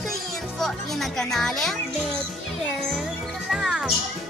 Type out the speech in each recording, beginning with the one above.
Инфо и на канале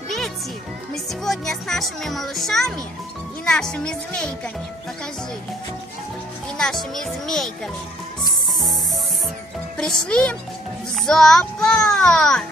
Бетти, мы сегодня с нашими малышами и нашими змейками, покажи, и нашими змейками пришли в зоопарк.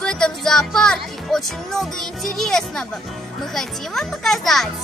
В этом зоопарке очень много интересного. Мы хотим вам показать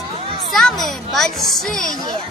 самые большие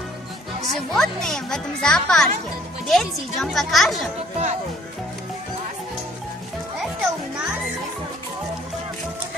животные в этом зоопарке. Бетти, идем покажем. Это у нас,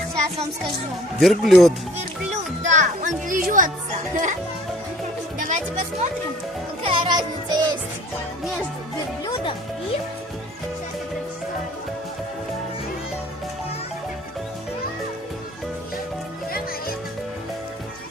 сейчас вам скажу, Верблюд. верблюд, да, он плюется. Давайте посмотрим, какая разница есть между верблюдом и...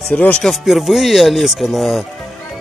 Сережка впервые, Алиска, на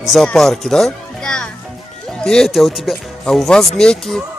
в зоопарке, да? Да. Петя, а у тебя... А у вас змейки...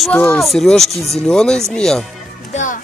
Что, у Вау. Сережки зеленая змея? Да.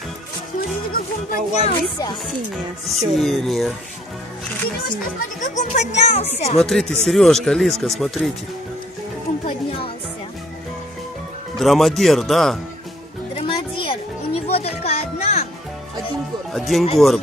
Смотрите, как он А поднялся. синяя. Синяя. Сережка, смотри, как он поднялся. Смотрите, Сережка, Алиска, смотрите. Как он поднялся. Драмадер, да. Драмадер. У него только одна. Один город. Один горб.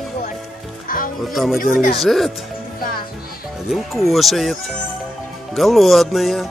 один горб. А Вот там один лежит, Два. один кушает. Голодные.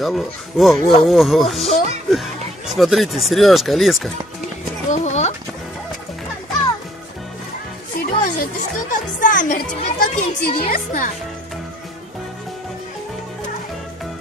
Голо... О, о, о, о. Ого. Смотрите, Сережка, Алиска. Ого. Сережа, ты что так замер? Тебе так интересно?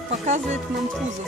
Показывает нам пузо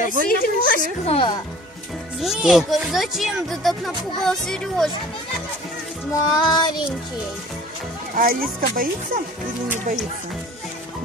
Довольно Сережка. Змейка, зачем ты так напугал Сережку? Маленький. А Алиска боится или не боится?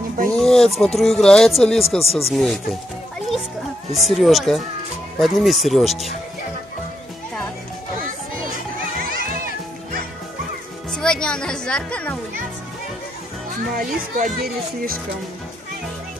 Не боится. Нет, смотрю, играется Алиска со змейкой. Алиска. И Сережка. Подними сережки. Так. Сегодня у нас жарко на улице. Мы Алиску одели слишком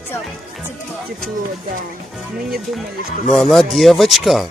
Теп- тепло. тепло, да. Мы не думали, что... Но она девочка.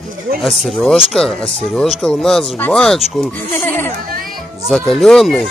И более А Сережка, а Сережка у нас же мальчик, он закаленный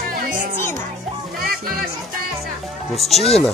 Мужчина. мужчина.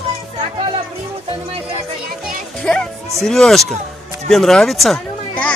Сережка, тебе нравится? Да.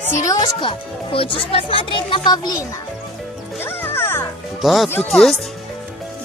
Сережка, хочешь посмотреть на павлина? Да. Да, тут есть?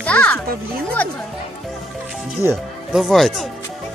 Да. павлина? Вот он. Где? Давайте.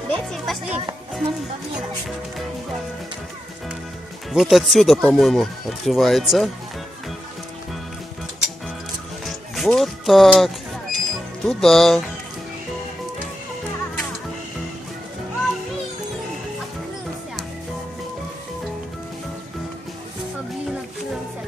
Бетти, пошли. Посмотрим павлина. Вот отсюда, по-моему, открывается. Вот так. Туда.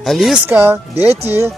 Алиска, Бетти.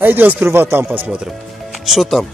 А идем сперва там посмотрим. Что там?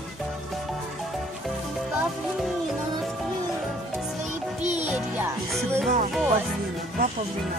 Два павлина. Два павлина.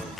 Ну,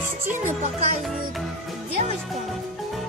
мужчины показывают девочкам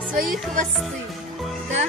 свои хвосты, да?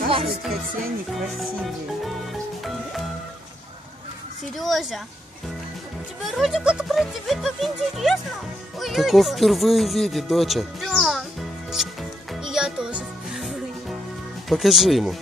Показывают, какие они красивые. Сережа, у тебя ротик открыт, тебе так интересно. Ой-ой-ой. Так он впервые видит, доча. Да. И я тоже впервые. Покажи ему.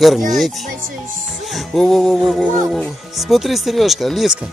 Кормить. делать большой шум. Во-во-во-во-во-во. Смотри, Сережка, Алиска.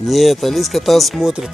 Нет, Алиска там смотрит.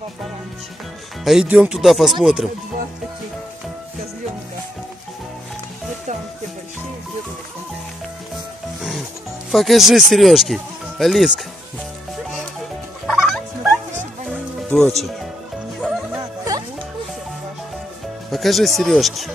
Баранчика. А идем туда посмотрим. Покажи сережки. Алиска. Доча. Покажи сережки.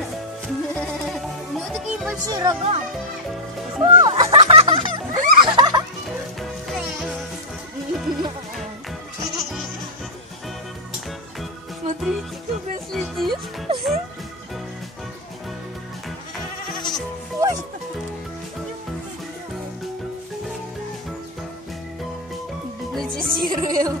Монетизируем.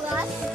Классно.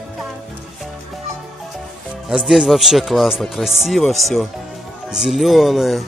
А здесь вообще классно, красиво все. Зеленое.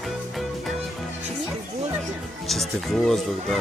Чистый воздух, да.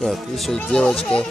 Вот, еще девочка.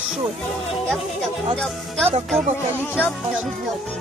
В шоке. От такого количества животных.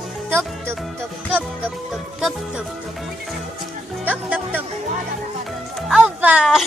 Опа!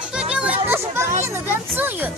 Что делают наши павлины? Танцуют.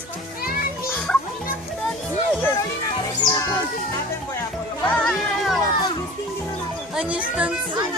Они ж танцуют.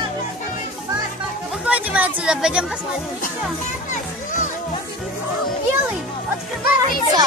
Выходим отсюда, пойдем посмотрим. Белый открывается.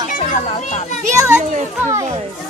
Белый открывается.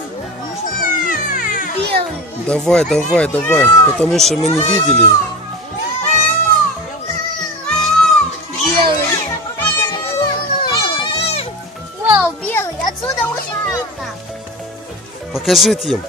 Белый. Давай, давай, давай. Потому что мы не видели. Белый. Вау, белый. Отсюда очень видно. Покажите им.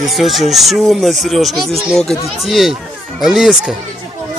Здесь очень шумно, Сережка. Здесь много детей. Алиска,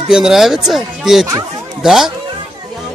тебе нравится дети? Да?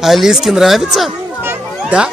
Алиске нравится? Да?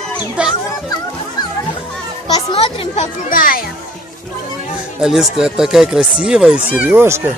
Посмотрим попугая. Алиска такая красивая, и Сережка.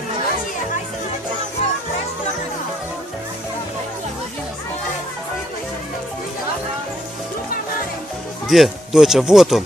Где, доча? Вот он.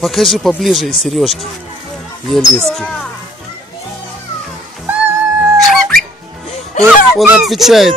Покажи поближе Сережки. И Алиски. О, он отвечает.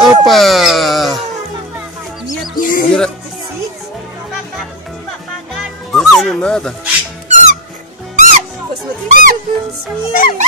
Опа! Нет. Это не надо. Посмотрите, какой он смелый.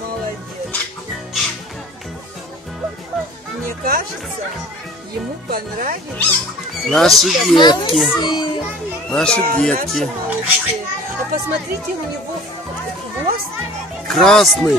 Молодец. Мне кажется, ему понравились наши детки. Наши детки. Молодцы. А посмотрите, у него хвост Красный.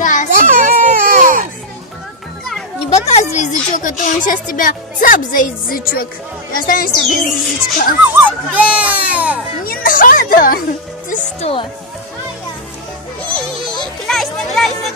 Не показывай язычок, а то он сейчас тебя цап за язычок. И останешься без язычка.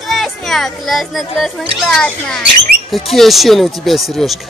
Классно, классно! Классно, классно! Какие ощущения у тебя, Сережка?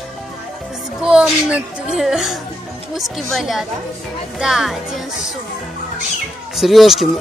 С комнаты ушки болят. Да, один шум. Сережки, ну,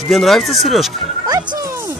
тебе нравится Сережка? Очень!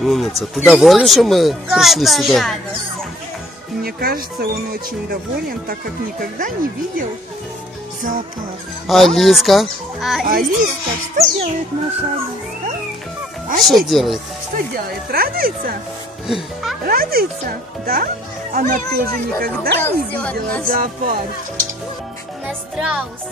Умница. Ты доволен, что мы пришли сюда? Мне кажется, он очень доволен, так как никогда не видел зоопарк. Алиска, А, Алиска, что делает наша Алиска? А, что делает? Что делает? Радуется? Радуется? Да? Она тоже никогда не видела зоопарк. на страуса.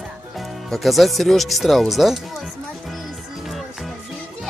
Показать Сережке страус, да? Вот, смотри, Сережка, видишь?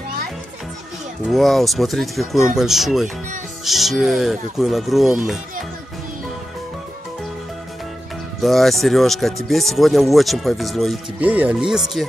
Нравится тебе? Вау, смотрите, какой он большой. Шея, какой он огромный. Да, Сережка, тебе сегодня очень повезло. И тебе, и Алиске.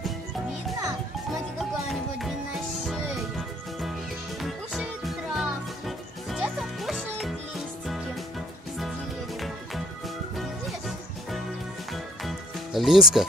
Алиска,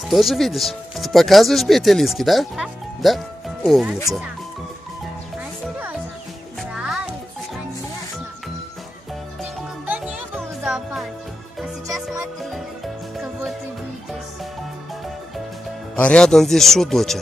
ты тоже видишь? Ты показываешь Бете Алиске, да? Да? Умница. А Сережа? Нравится, конечно. Ты никогда не был в зоопарке. А сейчас смотри, кого ты видишь. А рядом здесь что, доча?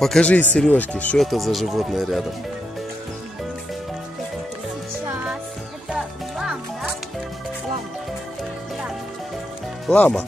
Покажи сережки, что это за животное рядом. Сейчас. Это лам, да? Лам. Да. Лама.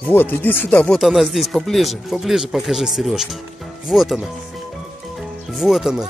Вот, иди сюда, вот она здесь, поближе, поближе покажи сережки. Вот она. Вот она.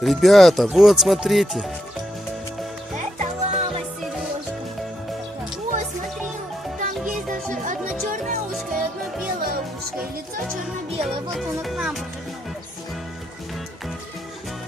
Ребята, вот смотрите. Это лама с сережками. Ой, смотри, там есть даже одно черное ушко и одно белое ушко. И лицо черно-белое. Вот оно к нам повернулось.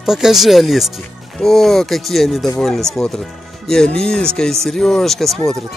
Покажи Алиски. О, какие они довольны смотрят. И Алиска, и Сережка смотрят.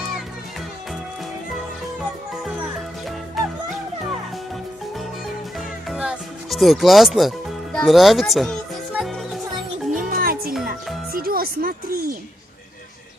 Классно. Что, классно? Да, Нравится? Смотрите, смотрите на них внимательно. Сереж, смотри.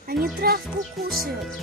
Они травку кушают.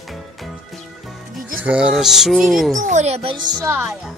Видишь, Хорошо. территория большая.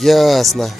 Ясно.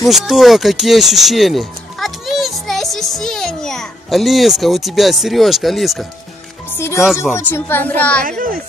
Ну что, какие ощущения? Алиска, у тебя Сережка, Алиска. Сереже Как вам? очень понравилось.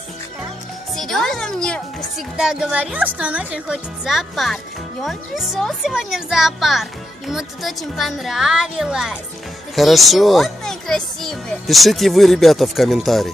Сережа мне всегда говорил, что он очень хочет в зоопарк. И он пришел сегодня в зоопарк. Ему тут очень понравилось. Такие Хорошо. животные красивые. Пишите вы, ребята, в комментарии.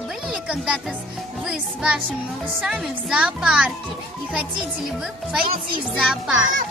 Были ли когда-то вы с вашими малышами в зоопарке? И хотите ли вы пойти в зоопарк?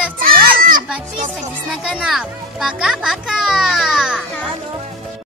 Ставьте лайки и подписывайтесь на канал. Пока-пока!